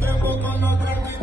Tengo con otra